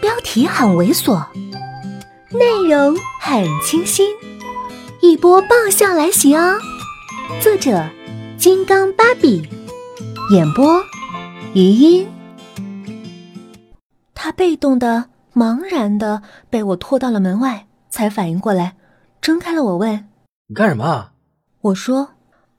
标题很猥琐，内容很清新，一波爆笑来袭哦！作者：金刚芭比，演播：余音。他被动的、茫然的被我拖到了门外，才反应过来，睁开了我问：“你干什么？”我说：“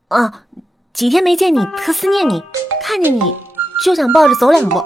啊，几天没见你，特思念你，看见你就想抱着走两步。”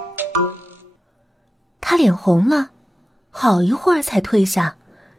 他脸红了，好一会儿才退下，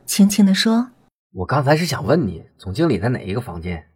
轻轻的说：“我刚才是想问你，总经理在哪一个房间？”“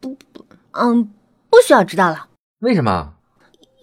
不不，嗯，不需要知道了。”“为什么？”“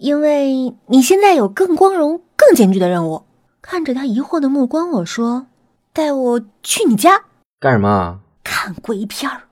因为你现在有更光荣、更艰巨的任务。”看着他疑惑的目光，我说：“带我去你家干什么？”“看鬼片儿。”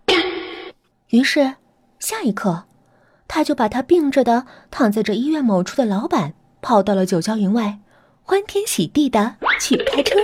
于是，下一刻，他就把他病着的躺在这医院某处的老板抛到了九霄云外。欢天喜地的去开车。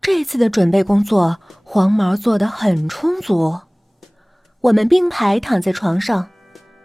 这次的准备工作，黄毛做的很充足。我们并排躺在床上，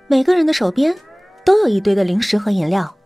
每个人的手边都有一堆的零食和饮料，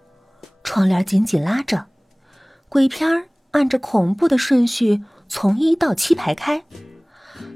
窗帘紧紧拉着，鬼片儿按着恐怖的顺序从一到七排开。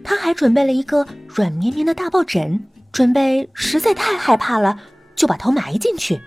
他还准备了一个软绵绵的大抱枕，准备实在太害怕了，就把头埋进去。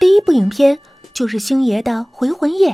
第一部影片。就是星爷的《回魂夜》，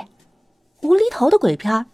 无厘头的鬼片儿，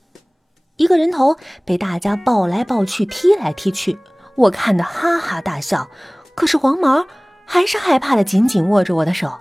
一个人头被大家抱来抱去、踢来踢去，我看得哈哈大笑。可是黄毛还是害怕的紧紧握着我的手，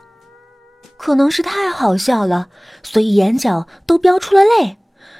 可能是太好笑了，所以眼角都飙出了泪，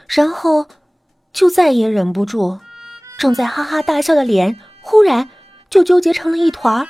然后就再也忍不住，正在哈哈大笑的脸忽然就纠结成了一团儿。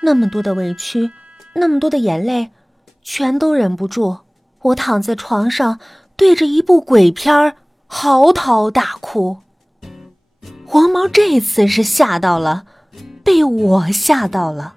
那么多的委屈，那么多的眼泪。全都忍不住，我躺在床上，对着一部鬼片儿嚎啕大哭。黄毛这次是吓到了，被我吓到了，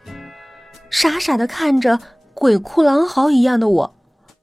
傻傻的看着鬼哭狼嚎一样的我。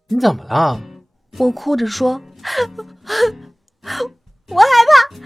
你怎么了？我哭着说：“ 我害怕，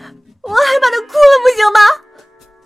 我害怕的哭了，不行吗？”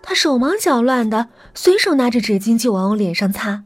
他手忙脚乱的，随手拿着纸巾就往我脸上擦，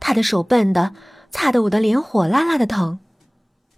他的手笨的。擦得我的脸火辣辣的疼，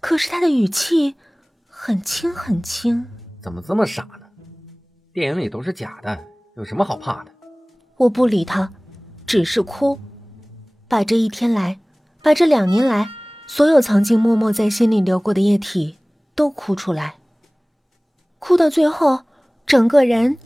可是他的语气很轻很轻。怎么这么傻呢？电影里都是假的，有什么好怕的？我不理他，只是哭，把这一天来，把这两年来所有曾经默默在心里流过的液体都哭出来。哭到最后，整个人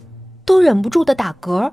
都忍不住的打嗝，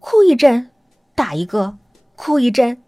哭一阵，打一个，哭一阵，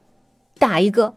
打一个。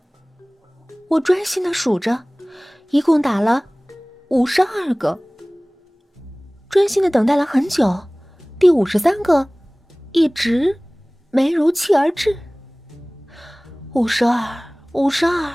我专心的数着，一共打了五十二个。专心的等待了很久，第五十三个一直没如期而至。五十二，五十二，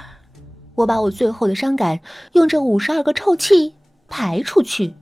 我把我最后的伤感用这五十二个臭气排出去。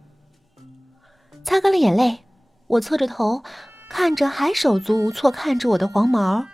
擦干了眼泪，我侧着头看着还手足无措看着我的黄毛，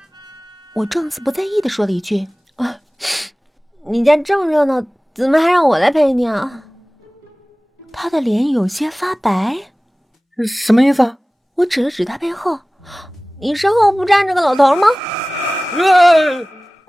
我状似不在意的说了一句：“啊。”你家这么热闹，怎么还让我来陪你啊？他的脸有些发白，什么意思？我指了指他背后，你身后不站着个老头吗？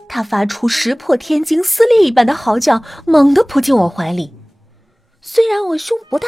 他发出石破天惊、撕裂一般的嚎叫，猛地扑进我怀里。虽然我胸不大，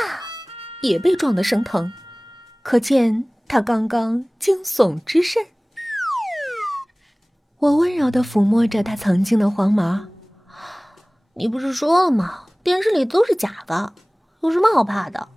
也被撞得生疼，可见他刚刚惊悚之甚。我温柔的抚摸着他曾经的黄毛。你不是说了吗？电视里都是假的，有什么好怕的？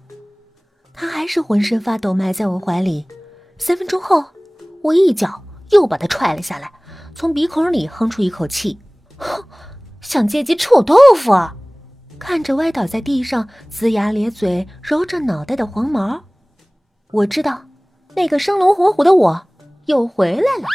他还是浑身发抖，埋在我怀里。三分钟后，我一脚又把他踹了下来，从鼻孔里哼出一口气，哼，想借机吃我豆腐啊？看着歪倒在地上、龇牙咧嘴、揉着脑袋的黄毛，我知道，那个生龙活虎的我又回来了。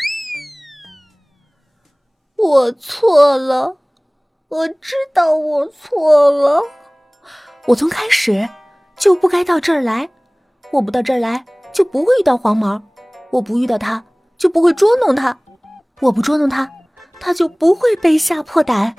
我错了。我知道我错了，我从开始就不该到这儿来，我不到这儿来就不会遇到黄毛，我不遇到他就不会捉弄他，我不捉弄他，他就不会被吓破胆，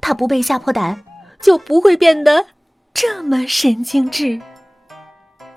他不被吓破胆就不会变得这么神经质，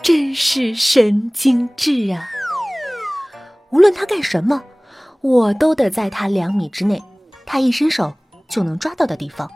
真是神经质啊！无论他干什么，我都得在他两米之内，他一伸手。就能抓到的地方，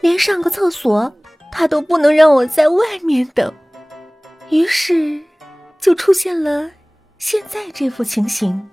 连上个厕所他都不能让我在外面等。于是，就出现了现在这副情形。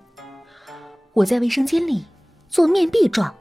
我在卫生间里做面壁状，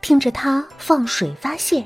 听着他放水发泄，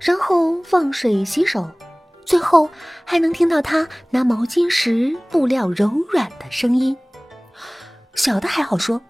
然后放水洗手，最后还能听到他拿毛巾时布料柔软的声音。小的还好说，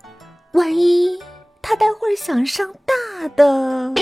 万一他待会儿想上大的，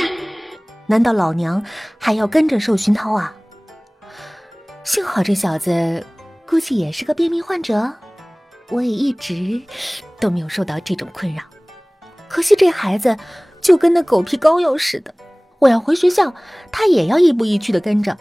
难道老娘还要跟着受熏陶啊？幸好这小子估计也是个便秘患者，我也一直都没有受到这种困扰。可惜这孩子就跟那狗皮膏药似的，我要回学校，他也要亦步亦趋的跟着。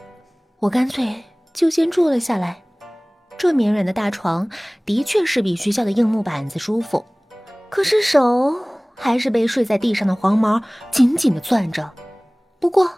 我干脆就先住了下来。这绵软的大床的确是比学校的硬木板子舒服，可是手还是被睡在地上的黄毛紧紧的攥着。不过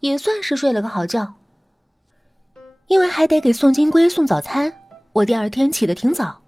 也算是睡了个好觉。因为还得给宋金龟送早餐，我第二天起得挺早。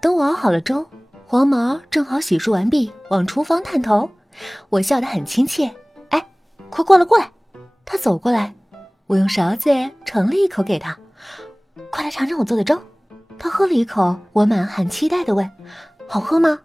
等我熬好了粥。黄毛正好洗漱完毕，往厨房探头，我笑得很亲切。哎，快过来过来！他走过来，我用勺子盛了一口给他，快来尝尝我做的粥。他喝了一口，我满含期待的问：“好喝吗？”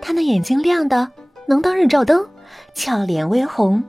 他那眼睛亮的能当日照灯，俏脸微红。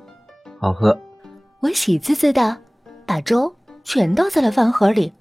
好喝。我喜滋滋的把粥全倒在了饭盒里。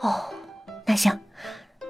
哦，那行，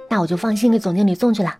那我就放心给总经理送去了。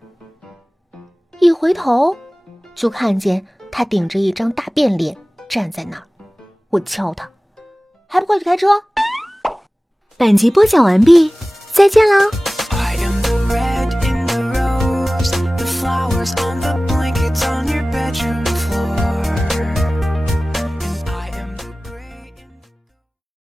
一回头，就看见他顶着一张大变脸站在那儿。我敲他，还不快去开车！本集播讲完毕，再见了。